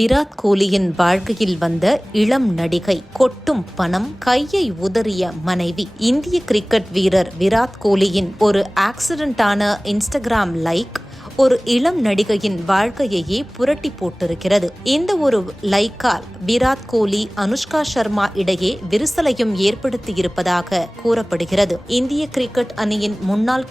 விராட் கோலியின் வாழ்க்கையில் வந்த இளம் நடிகை கொட்டும் பணம் கையை உதறிய மனைவி. இந்திய கிரிக்கெட் வீரர் விராட் கோலியின் ஒரு ஆக்சிடென்டான இன்ஸ்டாகிராம் லைக் ஒரு இளம் நடிகையின் வாழ்க்கையையே புரட்டி போட்டிருக்கிறது. இந்த ஒரு லைக்கால் விராட் கோலி அனுஷ்கா சர்மா இடையே விரிசலையும் ஏற்படுத்தி இருப்பதாக கூறப்படுகிறது. இந்திய கிரிக்கெட் அணியின் முன்னாள்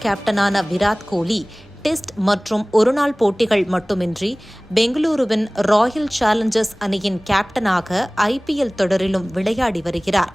கேப்டனான விராட் கோலி டெஸ்ட் மற்றும் ஒருநாள் போட்டிகள் மட்டுமின்றி பெங்களூருவின் ராயல் சேலஞ்சர்ஸ் அணியின் கேப்டனாக ஐபிஎல் தொடரிலும் விளையாடி வருகிறார்.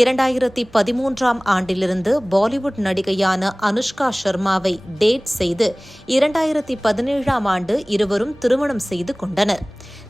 இரண்டாயிரத்தி பதிமூன்றாம் ஆண்டிலிருந்து பாலிவுட் நடிகையான அனுஷ்கா சர்மாவை டேட் செய்து இரண்டாயிரத்தி பதினேழாம் ஆண்டு இருவரும் திருமணம் செய்து கொண்டனர்.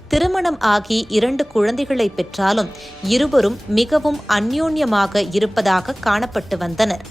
திருமணம் ஆகி இரண்டு குழந்தைகளை பெற்றாலும் இருவரும் மிகவும் அந்யோன்யமாக இருப்பதாக காணப்பட்டு வந்தனர்.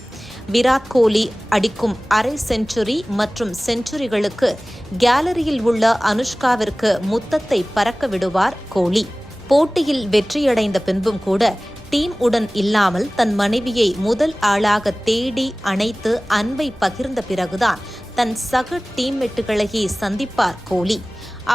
விராட் கோலி அடிக்கும் அரை செஞ்சுரி மற்றும் செஞ்சுரிகளுக்கு கேலரியில் உள்ள அனுஷ்காவிற்கு முத்தத்தை பறக்க விடுவார் கோலி. போட்டியில் வெற்றியடைந்த பின்பும் கூட டீம் உடன் இல்லாமல் தன் மனைவியை முதல் ஆளாக தேடி அணைத்து அன்பை பகிர்ந்த பிறகுதான் தன் சக டீம்மேட்டுகளையே சந்திப்பார் கோலி.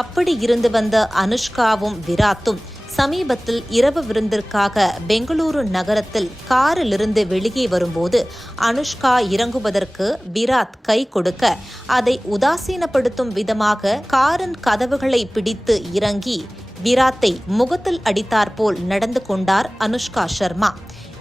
அப்படி இருந்து வந்த அனுஷ்காவும் விராத்தும் சமீபத்தில் இரவு விருந்திற்காக பெங்களூரு நகரத்தில் காரிலிருந்து வெளியே வரும்போது அனுஷ்கா இறங்குவதற்கு விராத் கை கொடுக்க அதை உதாசீனப்படுத்தும் விதமாக காரின் கதவுகளை பிடித்து இறங்கி விராத்தை முகத்தில் அடித்தாற்போல் நடந்து கொண்டார் அனுஷ்கா சர்மா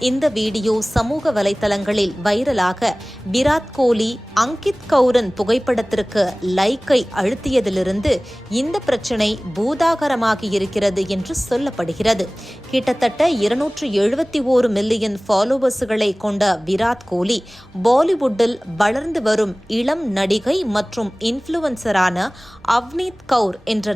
இந்த வீடியோ சமூக வலைதளங்களில் வைரலாக. விராட் கோலி அங்கித் கவுரன் புகைப்படத்திற்கு லைக்கை அழுத்தியதிலிருந்து இந்த பிரச்சினை பூதாகரமாகி இருக்கிறது என்று சொல்லப்படுகிறது. கிட்டத்தட்ட இருநூற்று எழுபத்தி ஓரு மில்லியன் ஃபாலோவர்ஸுகளை கொண்ட விராட் கோலி பாலிவுட்டில் வளர்ந்து வரும் இளம் நடிகை மற்றும் இன்ஃப்ளூவன்சரான அவ்னீத் கவுர் என்ற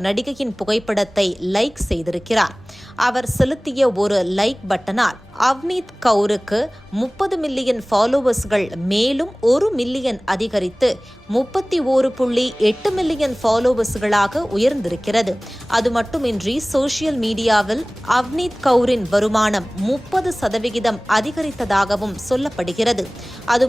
நடிகையின் புகைப்படத்தை லைக் செய்திருக்கிறார். அவர் செலுத்திய ஒரு லைக் பட்டனால் அவ்னீத் கவுருக்கு முப்பது மில்லியன் ஃபாலோவர்ஸ்கள் மேலும் ஒரு மில்லியன் அதிகரித்து முப்பத்தி ஓரு புள்ளி எட்டு மில்லியன் ஃபாலோவர்ஸ்களாக உயர்ந்திருக்கிறது. அது மட்டுமின்றி சோசியல் மீடியாவில் அவ்னீத் கவுரின் வருமானம் முப்பது சதவிகிதம் அதிகரித்ததாகவும் சொல்லப்படுகிறது. அது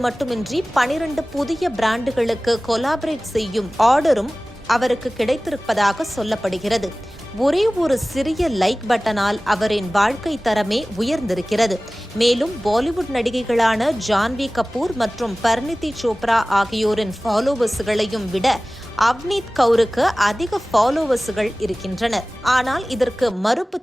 மட்டுமின்றி பனிரெண்டு புதிய பிராண்டுகளுக்கு கொலாபரேட் செய்யும் ஆர்டரும் அவருக்கு கிடைத்திருப்பதாக சொல்லப்படுகிறது. ஒரே ஒரு சிறிய லைக் பட்டனால் அவரின் வாழ்க்கை தரமே உயர்ந்திருக்கிறது. மேலும் பாலிவுட் நடிகைகளான ஜான்வி கபூர் மற்றும் பர்னிதி சோப்ரா ஆகியோரின் ஃபாலோவர்ஸ்களையும் விட அவ்னீத் கவுருக்கு அதிக ஃபாலோவர்ஸ்கள் இருக்கின்றனர். ஆனால் இதற்கு மறுப்பு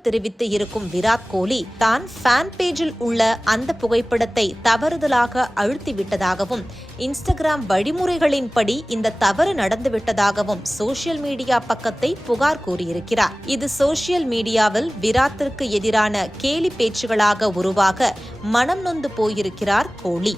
தெரிவித்து இருக்கும் விராட் கோலி தான் ஃபேன் பேஜில் உள்ள அந்த புகைப்படத்தை தவறுதலாக அழுத்திவிட்டதாகவும் இன்ஸ்டாகிராம் வழிமுறைகளின்படி இந்த தவறு நடந்துவிட்டதாகவும் சோசியல் மீடியா பக்கத்தை புகார் கூறியிருக்கிறார். இது சோசியல் மீடியாவில் விராத்திற்கு எதிரான கேலி பேச்சுகளாக உருவாக மனம் நொந்து போயிருக்கிறார் கோலி.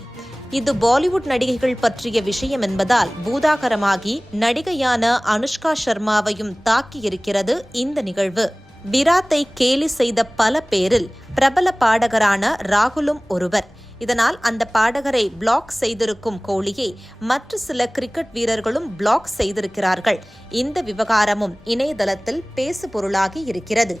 இது பாலிவுட் நடிகைகள் பற்றிய விஷயம் என்பதால் பூதாகரமாகி நடிகையான அனுஷ்கா சர்மாவையும் தாக்கியிருக்கிறது இந்த நிகழ்வு. விராத்தை கேலி செய்த பல பேரில் பிரபல பாடகரான ராகுலும் ஒருவர். இதனால் அந்த பாடகரை பிளாக் செய்திருக்கும் கோலியை மற்ற சில கிரிக்கெட் வீரர்களும் பிளாக் செய்திருக்கிறார்கள். இந்த விவகாரமும் இணையதளத்தில் பேசு பொருளாகி இருக்கிறது.